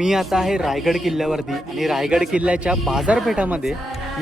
मी आता आहे रायगड किल्ल्यावरती आणि रायगड किल्ल्याच्या बाजारपेठामध्ये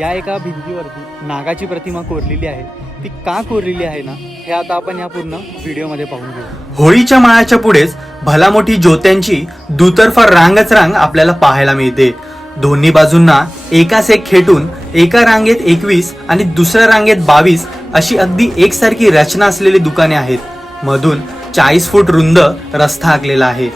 या एका भिंतीवरती नागाची प्रतिमा कोरलेली आहे. ती का कोरलेली आहे ना हे आता आपण या पूर्ण व्हिडिओमध्ये पाहून घेऊ. होळीच्या माळाच्या पुढेच भला मोठी ज्योत्यांची दुतर्फा रांगच रांग आपल्याला पाहायला मिळते. दोन्ही बाजूंना एकास एक खेटून एका रांगेत एकवीस आणि दुसऱ्या रांगेत बावीस अशी अगदी एकसारखी रचना असलेली दुकाने आहेत. मधून चाळीस फूट रुंद रस्ता आखलेला आहे.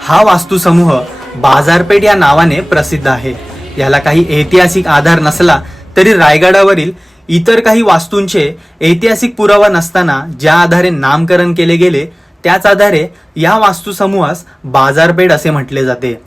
हा वास्तुसमूह बाजारपेठ या नावाने प्रसिद्ध आहे. याला काही ऐतिहासिक आधार नसला तरी रायगडावरील इतर काही वास्तूंचे ऐतिहासिक पुरावा नसताना ज्या आधारे नामकरण केले गेले त्याच आधारे या वास्तुसमूहास बाजारपेठ असे म्हटले जाते.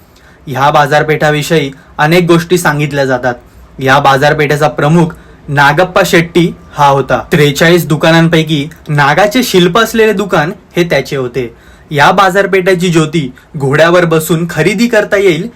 ह्या बाजारपेठाविषयी अनेक गोष्टी सांगितल्या जातात. या बाजारपेठेचा प्रमुख नागप्पा शेट्टी हा होता. त्रेचाळीस दुकानांपैकी नागाचे शिल्प असलेले दुकान हे त्याचे होते. या बाजारपेठाची ज्योती घोड्यावर बसून खरेदी करता येईल